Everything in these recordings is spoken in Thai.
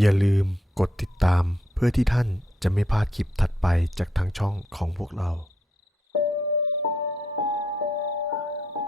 อย่าลืมกดติดตามเพื่อที่ท่านจะไม่พลาดคลิปถัดไปจากทางช่องของพวกเรา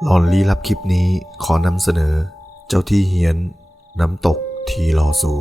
หลอนลี้ลับคลิปนี้ขอนำเสนอ เจ้าที่เฮียน น้ำตกทีลอซู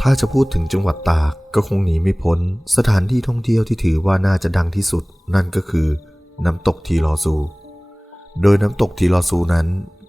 ถ้าจะพูดถึงจังหวัดตากก็คงหนีไม่พ้น สถานที่ท่องเที่ยวที่ถือว่าน่าจะดังที่สุด นั่นก็คือ น้ำตกทีลอซู โดยน้ำตกทีลอซูนั้น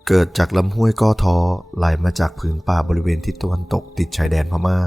เกิดจากลำห้วยก้อท้อไหลมาจากผืนป่าบริเวณทิศตะวันตกติดชายแดนพม่า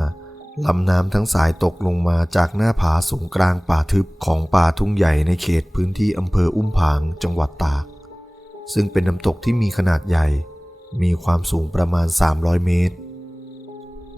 ลำน้ำทั้งสายตกลงมาจากหน้าผาสูงกลางป่าทึบของป่าทุ่งใหญ่ในเขตพื้นที่อำเภออุ้มผางจังหวัดตาก ซึ่งเป็นน้ำตกที่มีขนาดใหญ่ มีความสูงประมาณ 300 เมตร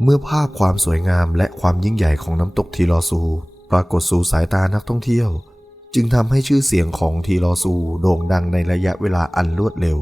เมื่อภาพความสวยงามและความยิ่งใหญ่ของน้ำตกทีลอซู ปรากฏสู่สายตานักท่องเที่ยว จึงทำให้ชื่อเสียงของทีลอซูโด่งดังในระยะเวลาอันรวดเร็ว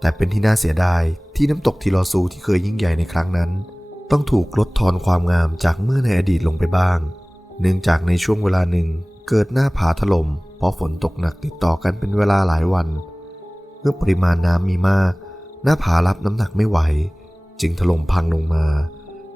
แต่เป็นที่น่าเสียดายที่น้ำตกทีลอซูที่เคยยิ่งใหญ่ในครั้งนั้น ต้องถูกลดทอนความงามจากเมื่อในอดีตลงไปบ้าง เนื่องจากในช่วงเวลาหนึ่งเกิดหน้าผาถล่มเพราะฝนตกหนักติดต่อกันเป็นเวลาหลายวัน เมื่อปริมาณน้ำมีมาก หน้าผารับน้ำหนักไม่ไหว จึงถล่มพังลงมา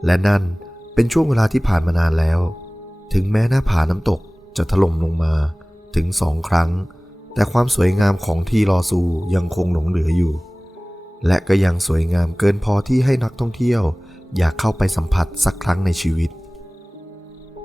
และนั่นเป็นช่วงเวลาที่ผ่านมานานแล้ว ถึงแม้หน้าผาน้ำตกจะถล่มลงมาถึงสองครั้ง แต่ความสวยงามของทีลอซูยังคงหลงเหลืออยู่ และก็ยังสวยงามเกินพอที่ให้นักท่องเที่ยว อยากเข้าไปสัมผัสสักครั้งในชีวิต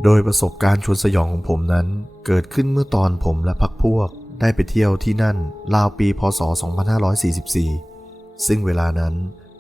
โดยประสบการณ์ชวนสยองของผมนั้น เกิดขึ้นเมื่อตอนผมและพักพวก ได้ไปเที่ยวที่นั่นราวปีพศ 2544 ซึ่งเวลานั้น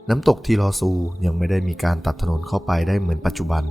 น้ำตกทีลอซูยังไม่ได้มีการตัดถนนเข้าไปได้เหมือนปัจจุบัน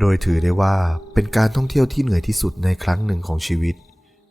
โดยถือได้ว่าเป็นการท่องเที่ยวที่เหนื่อยที่สุดในครั้งหนึ่งของชีวิต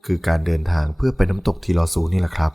คือการเดินทางเพื่อไปน้ำตกทีลอซูนี่แหละครับ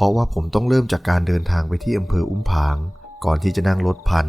เพราะว่าผมต้องเริ่มจากการเดินทางไปที่อำเภออุ้มผาง ก่อนที่จะนั่งรถผ่าน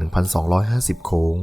1,250 โค้ง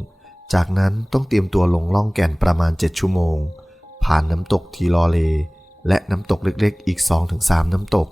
จากนั้นต้องเตรียมตัวลงล่องแก่นประมาณ 7 ชั่วโมง ผ่านน้ำตกทีลอเล และน้ำตกเล็กๆ อีก 2-3 น้ำตก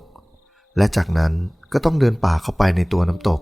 และจากนั้นก็ต้องเดินป่าเข้าไปในตัวน้ำตก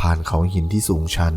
ผ่านเขาหินที่สูงชัน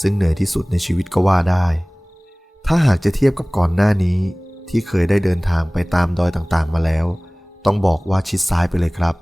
ซึ่งเหนื่อยที่สุดในชีวิตก็ว่าได้ ถ้าหากจะเทียบกับก่อนหน้านี้ที่เคยได้เดินทางไปตามดอยต่างๆมาแล้ว ต้องบอกว่าชิดซ้ายไปเลยครับ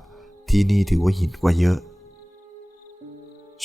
ที่นี่ถือว่าหินกว่าเยอะ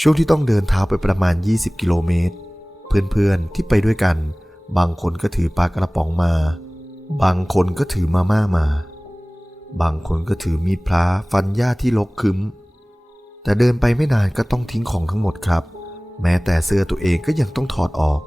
ช่วงที่ต้องเดินเท้าไปประมาณ 20 กิโลเมตร เพื่อนๆที่ไปด้วยกัน บางคนก็ถือปลากระป๋องมา บางคนก็ถือมาม่ามา บางคนก็ถือมีดพระฟันหญ้าที่รกคึ้ม แต่เดินไปไม่นานก็ต้องทิ้งของทั้งหมดครับ แม้แต่เสื้อตัวเองก็ยังต้องถอดออก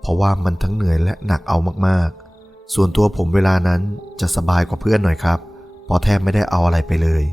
เพราะว่ามันทั้งเหนื่อยและหนักเอามากๆ ส่วนตัวผมเวลานั้นจะสบายกว่าเพื่อนหน่อยครับเพราะแทบไม่ได้เอาอะไรไปเลย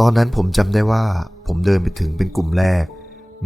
ตอนนั้นผมจำได้ว่าผมเดินไปถึงเป็นกลุ่มแรก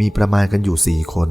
มีประมาณกันอยู่สี่คน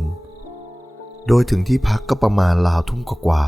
โดยถึงที่พักก็ประมาณราวทุ่มกว่า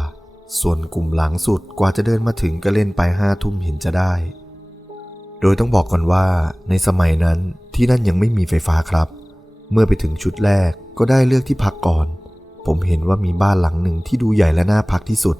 ส่วนกลุ่มหลังสุดกว่าจะเดินมาถึงก็เล่นไปห้าทุ่มเห็นจะได้ โดยต้องบอกก่อนว่าในสมัยนั้นที่นั่นยังไม่มีไฟฟ้าครับ เมื่อไปถึงชุดแรกก็ได้เลือกที่พักก่อน ผมเห็นว่ามีบ้านหลังหนึ่งที่ดูใหญ่และน่าพักที่สุด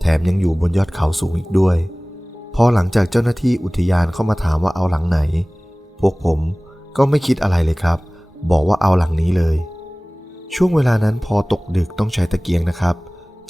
แถมยังอยู่บนยอดเขาสูงอีกด้วย พอหลังจากเจ้าหน้าที่อุทยานเข้ามาถามว่าเอาหลังไหน พวกผมก็ไม่คิดอะไรเลยครับ บอกว่าเอาหลังนี้เลย ช่วงเวลานั้นพอตกดึกต้องใช้ตะเกียงนะครับ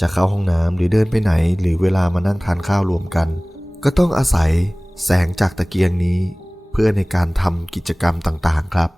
จะเข้าห้องน้ำหรือเดินไปไหน หรือเวลามานั่งทานข้าวรวมกัน ก็ต้องอาศัยแสงจากตะเกียงนี้ เพื่อในการทำกิจกรรมต่างๆครับ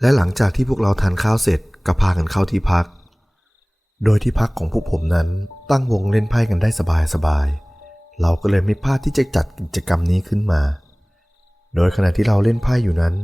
และหลังจากที่พวกเราทานข้าวเสร็จก็พากันเข้าที่พัก โดยที่พักของพวกผมนั้นตั้งวงเล่นไพ่กันได้สบายๆเราก็เลยไม่พลาดที่จะจัดกิจกรรมนี้ขึ้นมา โดยขณะที่เราเล่นไพ่อยู่นั้น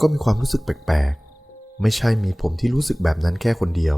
ก็มีความรู้สึกแปลกๆ ไม่ใช่มีผมที่รู้สึกแบบนั้นแค่คนเดียว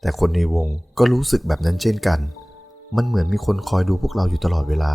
แต่คนในวงก็รู้สึกแบบนั้นเช่นกัน มันเหมือนมีคนคอยดูพวกเราอยู่ตลอดเวลา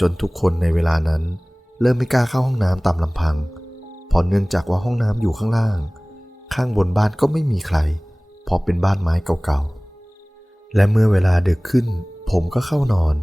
จนทุกคนในเวลานั้น เริ่มไม่กล้าเข้าห้องน้ำตามลำพังเพราะเนื่องจากว่าห้องน้ำอยู่ข้างล่าง ข้างบนบ้านก็ไม่มีใคร เพราะเป็นบ้านไม้เก่าๆ และเมื่อเวลาดึกขึ้น ผมก็เข้านอน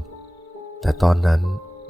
แต่ตอนนั้น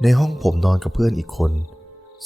ในห้องผมนอนกับเพื่อนอีกคน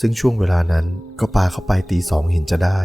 ซึ่งช่วงเวลานั้นก็ปาเข้าไปตีสองเห็นจะได้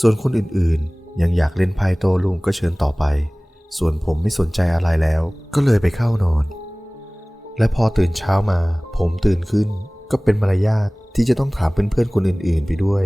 ส่วนคนอื่นๆ ยังอยากเล่นไพ่โตลุงก็เชิญต่อไป ส่วนผมไม่สนใจอะไรแล้ว ก็เลยไปเข้านอน และพอตื่นเช้ามา ผมตื่นขึ้น ก็เป็นมารยาทที่จะต้องถามเพื่อนๆคนอื่นๆ ไปด้วย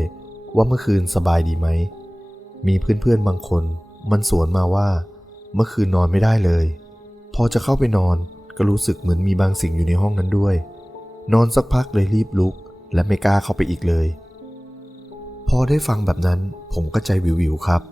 ว่าเมื่อคืนสบายดีไหม มีเพื่อนๆบางคน มันสวนมาว่า เมื่อคืนนอนไม่ได้เลย พอจะเข้าไปนอนก็รู้สึกเหมือนมีบางสิ่งอยู่ในห้องนั้นด้วย นอนสักพักเลยรีบลุก และไม่กล้าเข้าไปอีกเลย พอได้ฟังแบบนั้นผมก็ใจวิวๆครับ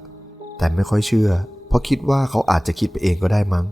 แแต่ไม่ค่อยเชื่อ เพราะคิดว่าเขาอาจจะคิดไปเองก็ได้มั้ง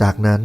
จากนั้น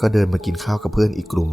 ก็เดินมากินข้าวกับเพื่อนอีกกลุ่ม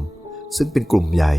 ซึ่งเป็นกลุ่มใหญ่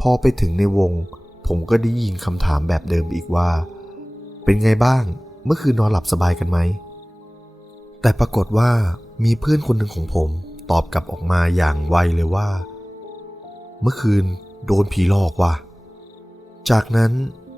พอไปถึงในวง ผมก็ได้ยินคำถามแบบเดิมอีกว่า เป็นไงบ้าง เมื่อคืนนอนหลับสบายกันไหม แต่ปรากฏว่ามีเพื่อนคนหนึ่งของผมตอบกลับออกมาอย่างไวเลยว่า เมื่อคืน โดนผีหลอกว่ะ จากนั้น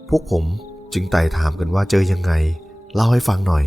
พวกผมจึงไต่ถามกันว่าเจอยังไง เล่าให้ฟังหน่อย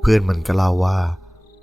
เพื่อนมันก็เล่าว่า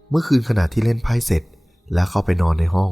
เมื่อคืนขณะที่เล่นไพ่เสร็จ แล้วเข้าไปนอนในห้อง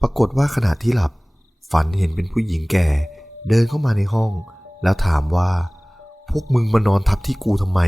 ปรากฏว่าขณะที่หลับ ฝันเห็นเป็นผู้หญิงแก่ เดินเข้ามาในห้อง แล้วถามว่า พวกมึงมานอนทับที่กูทำไม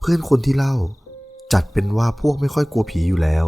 เพื่อนคนที่เล่า จัดเป็นว่าพวกไม่ค่อยกลัวผีอยู่แล้ว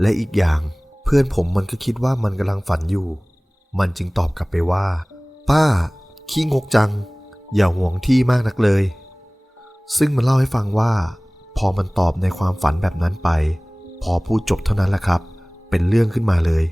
และอีกอย่างเพื่อนผมมันก็คิดว่ามันกำลังฝันอยู่ มันจึงตอบกลับไปว่า ป้า ขี้งกจัง อย่าห่วงที่มากนักเลย ซึ่งมันเล่าให้ฟังว่า พอมันตอบในความฝันแบบนั้นไป พอพูดจบเท่านั้นแหละครับ เป็นเรื่องขึ้นมาเลย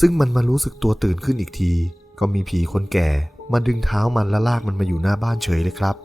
ซึ่งมันมารู้สึกตัวตื่นขึ้นอีกที ก็มีผีคนแก่มาดึงเท้ามันและลากมันมาอยู่หน้าบ้านเฉยเลยครับ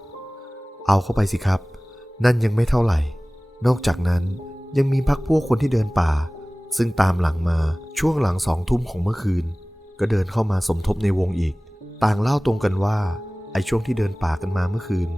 เอาเข้าไปสิครับ นั่นยังไม่เท่าไหร่ นอกจากนั้นยังมีพักพวกคนที่เดินป่า ซึ่งตามหลังมาช่วงหลังสองทุ่มของเมื่อคืน ก็เดินเข้ามาสมทบในวงอีก ต่างเล่าตรงกันว่า ไอ้ช่วงที่เดินป่ากันมาเมื่อคืน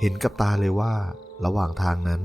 เห็นกับตาเลยว่า ระหว่างทางนั้น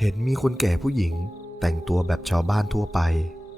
เห็นมีคนแก่ผู้หญิง แต่งตัวแบบชาวบ้านทั่วไป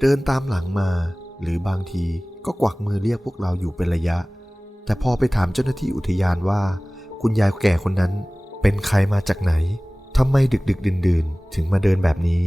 เดินตามหลังมา หรือบางทีก็กวักมือเรียกพวกเราอยู่เป็นระยะ แต่พอไปถามเจ้าหน้าที่อุทยานว่า คุณยายแก่คนนั้น เป็นใครมาจากไหนทำไมดึกดึกดื่นดื่นถึงมาเดินแบบนี้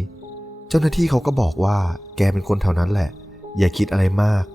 เจ้าหน้าที่เขาก็บอกว่า แกเป็นคนแถวนั้นแหละ อย่าคิดอะไรมาก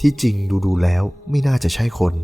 ที่จริงดูดูๆแล้วไม่น่าจะใช่คน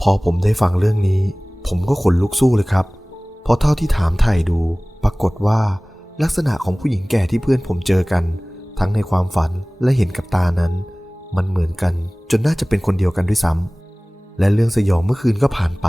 พอผมได้ฟังเรื่องนี้ ผมก็ขนลุกสู้เลยครับ เพราะเท่าที่ถามไถ่ดู ปรากฏว่าลักษณะของผู้หญิงแก่ที่เพื่อนผมเจอกัน ทั้งในความฝันและเห็นกับตานั้น มันเหมือนกันจนน่าจะเป็นคนเดียวกันด้วยซ้ำและเรื่องสยองเมื่อคืนก็ผ่านไป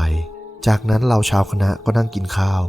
จากนั้นเราชาวคณะก็นั่งกินข้าว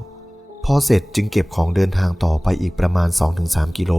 พอเสร็จจึงเก็บของเดินทางต่อไปอีกประมาณ 2-3 กิโล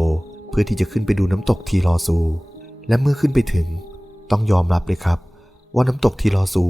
เพื่อที่จะขึ้นไปดูน้ำตกทีลอซู และเมื่อขึ้นไปถึง ต้องยอมรับเลยครับ ว่าน้ำตกทีลอซู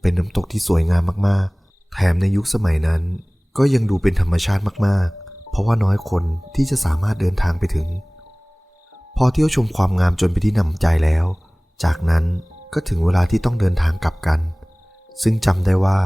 เป็นน้ำตกที่สวยงามมากๆ แถมในยุคสมัยนั้น ก็ยังดูเป็นธรรมชาติมากๆ เพราะว่าน้อยคนที่จะสามารถเดินทางไปถึง พอเที่ยวชมความงามจนไปที่หนำใจแล้ว จากนั้นก็ถึงเวลาที่ต้องเดินทางกลับกัน ซึ่งจำได้ว่า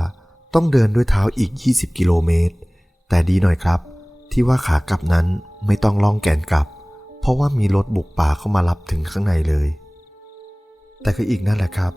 ต้องเดินด้วยเท้าอีก 20 กิโลเมตร แต่ดีหน่อยครับ ที่ว่าขากลับนั้นไม่ต้องล่องแก่นกลับ เพราะว่ามีรถบุกป่าเข้ามารับถึงข้างในเลย แต่ก็อีกนั่นแหละครับ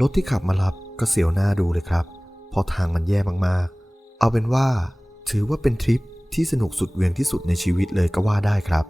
รถที่ขับมารับก็เสียวหน้าดูเลยครับ เพราะทางมันแย่มากๆ เอาเป็นว่า ถือว่าเป็นทริปที่สนุกสุดเวียงที่สุดในชีวิตเลยก็ว่าได้ครับ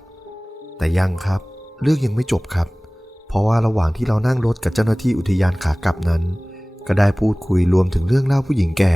แต่ยังครับ เรื่องยังไม่จบครับ เพราะว่าระหว่างที่เรานั่งรถกับเจ้าหน้าที่อุทยานขากลับนั้น ก็ได้พูดคุยรวมถึงเรื่องเล่าผู้หญิงแก่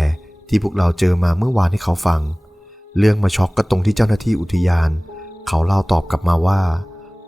ที่พวกเราเจอมาเมื่อวานให้เขาฟัง เรื่องมาช็อกก็ตรงที่เจ้าหน้าที่อุทยาน เขาเล่าตอบกลับมาว่า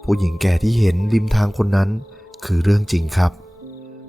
ผู้หญิงแก่ที่เห็นริมทางคนนั้น คือเรื่องจริงครับ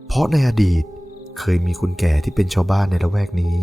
เพราะในอดีตเคยมีคุณแก่ที่เป็นชาวบ้านในละแวกนี้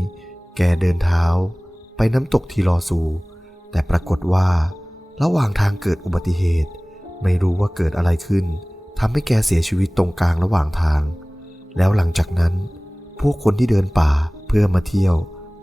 แกเดินเท้า ไปน้ำตกทีลอซู แต่ปรากฏว่า ระหว่างทางเกิดอุบัติเหตุ ไม่รู้ว่าเกิดอะไรขึ้นทำให้แกเสียชีวิตตรงกลางระหว่างทาง แล้วหลังจากนั้น พวกคนที่เดินป่าเพื่อมาเที่ยว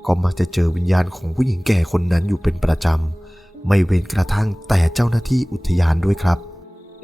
ก็มักจะเจอวิญญาณของผู้หญิงแก่คนนั้นอยู่เป็นประจำ ไม่เว้นกระทั่งแต่เจ้าหน้าที่อุทยานด้วยครับ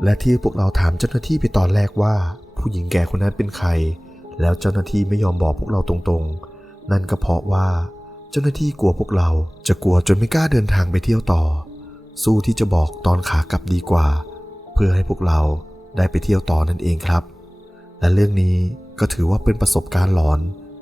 และที่พวกเราถามเจ้าหน้าที่ไปตอนแรกว่า ผู้หญิงแก่คนนั้นเป็นใคร แล้วเจ้าหน้าที่ไม่ยอมบอกพวกเราตรงๆ นั่นก็เพราะว่า เจ้าหน้าที่กลัวพวกเราจะกลัวจนไม่กล้าเดินทางไปเที่ยวต่อ สู้ที่จะบอกตอนขากลับดีกว่า เพื่อให้พวกเราได้ไปเที่ยวต่อนั่นเองครับ และเรื่องนี้ก็ถือว่าเป็นประสบการณ์หลอน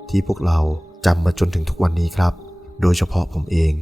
ที่พวกเราจำมาจนถึงทุกวันนี้ครับ โดยเฉพาะผมเอง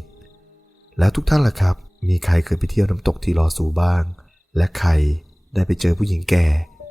แล้วทุกท่านล่ะครับ มีใครเคยไปเที่ยวน้ำตกทีลอซูบ้าง และใคร ได้ไปเจอผู้หญิงแก่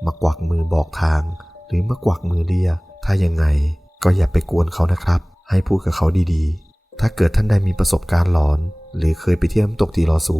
มากวักมือบอกทาง หรือมากวักมือเรียก ถ้ายังไงก็อย่าไปกวนเขานะครับ ให้พูดกับเขาดีๆ ถ้าเกิดท่านใดมีประสบการณ์หลอน หรือเคยไปเที่ยวตกทีลอซู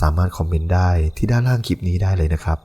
สามารถคอมเมนต์ได้ที่ด้านล่างคลิปนี้ได้เลยนะครับ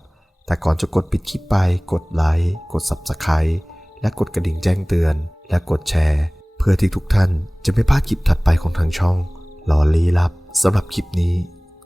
แต่ก่อนจะกดปิดคลิปไปกดไลค์กด Subscribe และกดกระดิ่งแจ้งเตือน และกดแชร์ เพื่อที่ทุกท่านจะไม่พลาดคลิปถัดไปของทางช่องหลอลี้ลับสำหรับคลิปนี้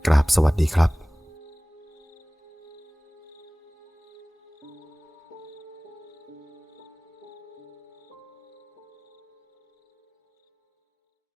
กราบสวัสดีครับ